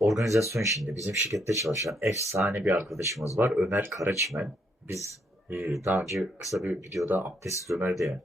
organizasyon işinde bizim şirkette çalışan efsane bir arkadaşımız var. Ömer Karaçimen. Biz e, daha önce kısa bir videoda Abdestsiz Ömer diye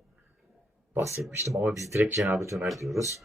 bahsetmiştim ama biz direkt Cenab-ı Ömer diyoruz.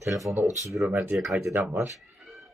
Telefonda 31 Ömer diye kaydeden var.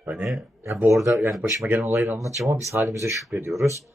Hani ya bu arada yani başıma gelen olayı anlatacağım ama biz halimize şükrediyoruz.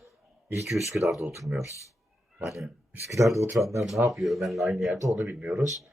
İyi ki Üsküdar'da oturmuyoruz. Hani Üsküdar'da oturanlar ne yapıyor Ömer'le aynı yerde onu bilmiyoruz.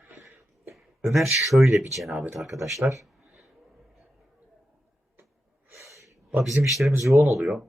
Ömer şöyle bir cenabet arkadaşlar. Bak bizim işlerimiz yoğun oluyor.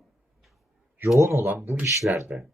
Yoğun olan bu işlerde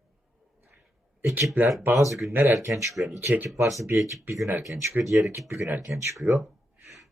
ekipler bazı günler erken çıkıyor. Yani iki ekip varsa bir ekip bir gün erken çıkıyor, diğer ekip bir gün erken çıkıyor.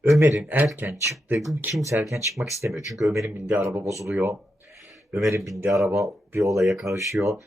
Ömer'in erken çıktığı gün kimse erken çıkmak istemiyor. Çünkü Ömer'in bindiği araba bozuluyor. Ömer'in bindiği araba bir olaya karışıyor.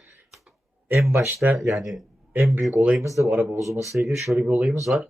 En başta yani en büyük olayımız da bu araba bozulmasıyla ilgili şöyle bir olayımız var.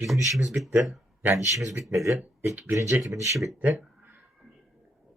Bir gün işimiz bitti. Yani işimiz bitmedi. Ek- Birinci ekibin işi bitti.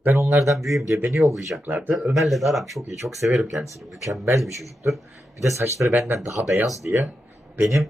Ben onlardan büyüğüm diye beni yollayacaklardı. Ömer'le de aram çok iyi. Çok severim kendisini. Mükemmel bir çocuktur. Bir de saçları benden daha beyaz diye benim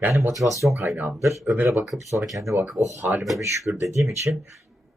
yani motivasyon kaynağımdır. Ömer'e bakıp sonra kendime bakıp oh halime bir şükür dediğim için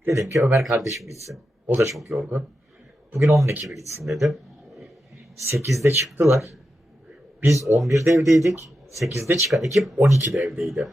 dedim ki Ömer kardeşim gitsin. O da çok yorgun. Bugün onun ekibi gitsin dedim. 8'de çıktılar. Biz 11'de evdeydik. 8'de çıkan ekip 12'de evdeydi.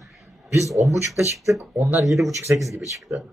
Biz 10.30'da çıktık. Onlar 7.30-8 gibi çıktı.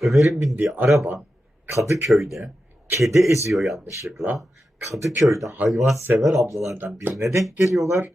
Ömer'in bindiği araba Kadıköy'de kedi eziyor yanlışlıkla. Kadıköy'de hayvansever ablalardan birine denk geliyorlar.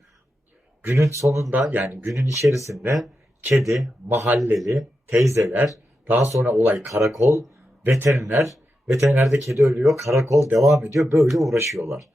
Günün sonunda yani günün içerisinde kedi, mahalleli, teyzeler, daha sonra olay karakol, veteriner, veterinerde kedi ölüyor, karakol devam ediyor. Böyle uğraşıyorlar.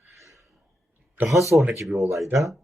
Daha sonraki bir olayda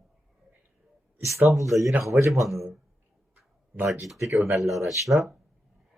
İstanbul'da yeni havalimanına gittik Ömer'le araçla.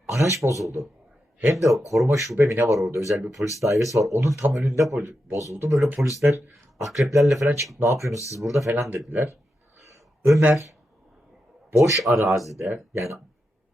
Araç bozuldu. Hem de koruma şube mi ne var orada özel bir polis dairesi var. Onun tam önünde bozuldu. Böyle polisler akreplerle falan çıkıp ne yapıyorsunuz siz burada falan dediler. Ömer boş arazide yani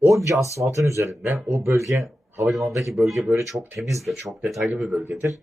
onca asfaltın üzerinde o bölge havalimanındaki bölge böyle çok temizdir. Çok detaylı bir bölgedir.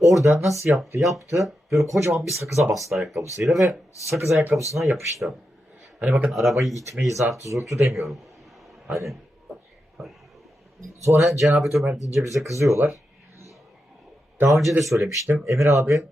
Orada nasıl yaptı? Yaptı. Böyle kocaman bir sakıza bastı ayakkabısıyla ve sakız ayakkabısına yapıştı. Hani bakın arabayı itmeyi zartı zurtu demiyorum. Hani Sonra Cenab-ı Ömer deyince bize kızıyorlar. Daha önce de söylemiştim. Emir abi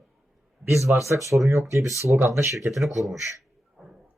biz varsak sorun yok diye bir sloganla şirketini kurmuş.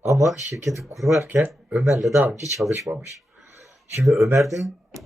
Ama şirketi kurarken Ömer'le daha önce çalışmamış. Şimdi Ömer'de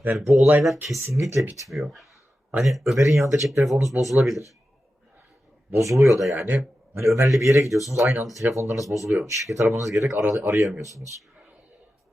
yani bu olaylar kesinlikle bitmiyor. Hani Ömer'in yanında cep telefonunuz bozulabilir. Bozuluyor da yani. Hani Ömer'le bir yere gidiyorsunuz aynı anda telefonlarınız bozuluyor. Şirket aramanız gerek ara- arayamıyorsunuz.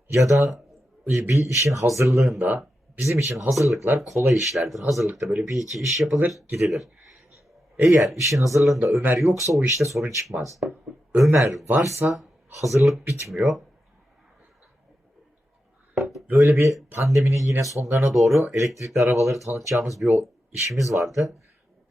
Ya da bir işin hazırlığında bizim için hazırlıklar kolay işlerdir. Hazırlıkta böyle bir iki iş yapılır gidilir. Eğer işin hazırlığında Ömer yoksa o işte sorun çıkmaz. Ömer varsa hazırlık bitmiyor. Böyle bir pandeminin yine sonlarına doğru elektrikli arabaları tanıtacağımız bir o işimiz vardı.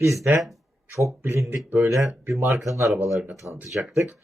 Biz de çok bilindik böyle bir markanın arabalarını tanıtacaktık.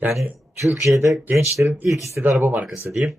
Yani Türkiye'de gençlerin ilk istediği araba markası diyeyim.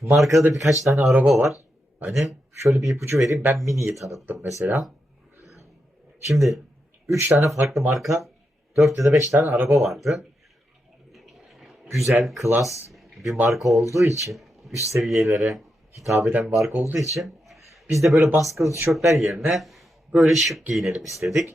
Markada birkaç tane araba var. Hani şöyle bir ipucu vereyim. Ben Mini'yi tanıttım mesela. Şimdi 3 tane farklı marka, 4 ya da 5 tane araba vardı. Güzel, klas bir marka olduğu için, üst seviyelere hitap eden bir marka olduğu için biz de böyle baskılı tişörtler yerine böyle şık giyinelim istedik.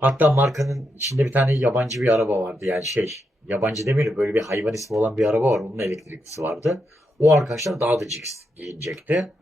Hatta markanın içinde bir tane yabancı bir araba vardı. Yani şey, yabancı demeyelim böyle bir hayvan ismi olan bir araba var. Onun elektriklisi vardı. O arkadaşlar daha da cix giyinecekti.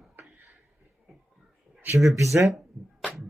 Şimdi bize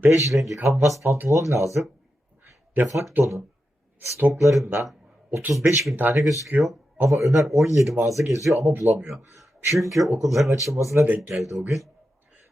bej rengi kanvas pantolon lazım. Defacto'nun stoklarında 35 bin tane gözüküyor. Ama Ömer 17 mağaza geziyor ama bulamıyor. Çünkü okulların açılmasına denk geldi o gün.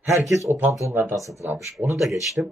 Herkes o pantolonlardan satın almış. Onu da geçtim.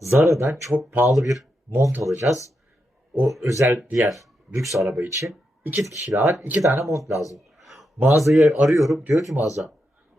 Zara'dan çok pahalı bir mont alacağız. O özel diğer lüks araba için. İki kişi daha iki tane mont lazım. Mağazayı arıyorum. Diyor ki mağaza.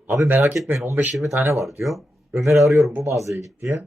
Abi merak etmeyin 15-20 tane var diyor. Ömer'i arıyorum bu mağazaya git diye.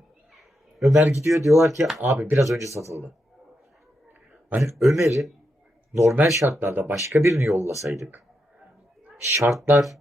Ömer gidiyor diyorlar ki abi biraz önce satıldı. Hani Ömer'i normal şartlarda başka birini yollasaydık. Şartlar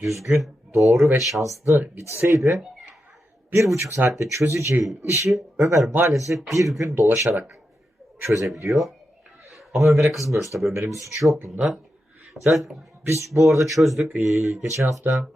düzgün, doğru ve şanslı bitseydi bir buçuk saatte çözeceği işi Ömer maalesef bir gün dolaşarak çözebiliyor. Ama Ömer'e kızmıyoruz tabii. Ömer'in bir suçu yok bunda. Zaten biz bu arada çözdük. Ee, geçen hafta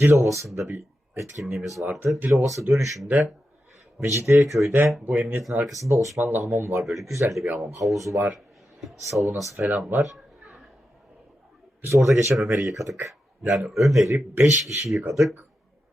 Dilovası'nda bir etkinliğimiz vardı. Dilovası dönüşünde Mecidiyeköy'de bu emniyetin arkasında Osmanlı hamamı var böyle. Güzel de bir hamam. Havuzu var. Saunası falan var. Biz orada geçen Ömer'i yıkadık. Yani Ömer'i 5 kişi yıkadık.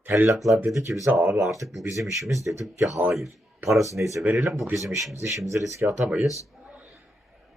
Tellaklar dedi ki bize abi artık bu bizim işimiz. Dedik ki hayır. Parası neyse verelim bu bizim işimiz. İşimizi riske atamayız.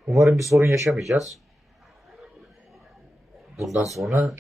Umarım bir sorun yaşamayacağız. Bundan sonra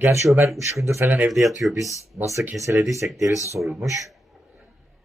Gerçi Ömer 3 gündür falan evde yatıyor. Biz nasıl keselediysek derisi soyulmuş.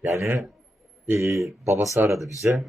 Yani e, babası aradı bize.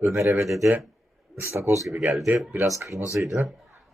Ömer eve dedi ıstakoz gibi geldi. Biraz kırmızıydı.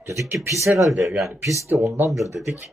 Dedik ki pis herhalde. Yani pisti ondandır dedik.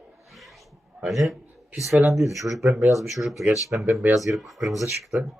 Hani pis falan değildi. Çocuk bembeyaz bir çocuktu. Gerçekten bembeyaz girip kırmızı çıktı.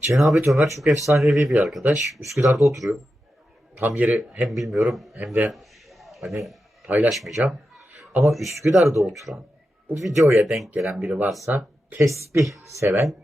Cenabet Ömer çok efsanevi bir arkadaş. Üsküdar'da oturuyor. Tam yeri hem bilmiyorum hem de hani paylaşmayacağım. Ama Üsküdar'da oturan bu videoya denk gelen biri varsa tesbih seven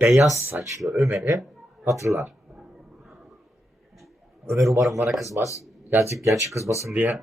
beyaz saçlı Ömer'i hatırlar. Ömer umarım bana kızmaz. Gerçi, gerçi kızmasın diye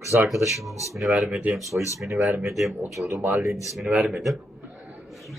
kız arkadaşının ismini vermedim, soy ismini vermedim, oturduğu mahallenin ismini vermedim.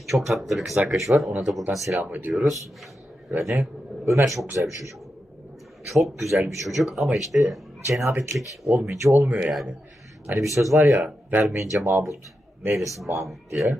Çok tatlı bir kız arkadaşı var. Ona da buradan selam ediyoruz. Yani Ömer çok güzel bir çocuk. Çok güzel bir çocuk ama işte cenabetlik olmayınca olmuyor yani. Hani bir söz var ya vermeyince Mahmut, meylesin Mahmut diye.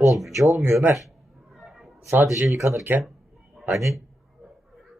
Olmayınca olmuyor Ömer. Sadece yıkanırken hani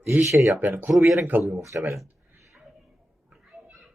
iyi şey yap yani kuru bir yerin kalıyor muhtemelen.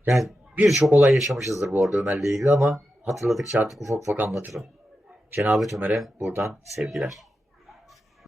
Yani birçok olay yaşamışızdır bu arada Ömer'le ilgili ama hatırladıkça artık ufak ufak anlatırım. Cenabet Ömer'e buradan sevgiler.